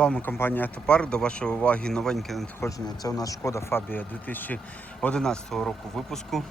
Вами компанія Автопарк. До вашої уваги новеньке надходження. Це у нас шкода Фабія 2011 року випуску.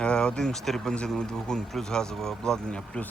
Е, 1,4 бензиновий двигун, плюс газове обладнання, плюс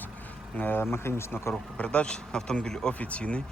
е, механічна коробка передач. Автомобіль офіційний.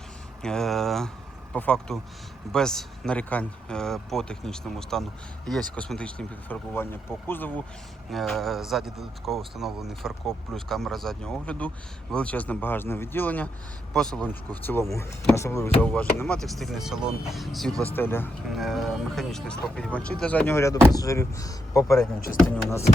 По факту без нарікань е, по технічному стану. Є косметичні підфарбування по кузову. Е, Ззаді додатково встановлений фаркоп плюс камера заднього огляду, величезне багажне відділення. По салончику в цілому особливих зауважень немає. Текстильний салон, світла стеля, е, механічний склопідіймачі для заднього ряду пасажирів. По передній частині у нас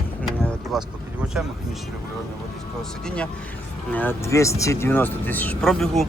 два склопідіймача, механічне регулювання водійського сидіння. Е, 290 тисяч пробігу,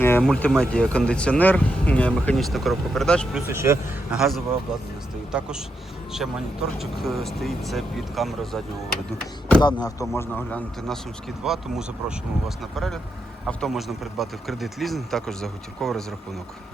мультимедіа кондиціонер, е, механічна коробка передач, плюс ще газове обладнання стоїть. Також ще моніторчик е, стоїть це під камерою заднього огляду. Дане авто можна оглянути на Сумській 2, тому запрошуємо вас на перегляд. Авто можна придбати в кредит лізинг, також за готівковий розрахунок.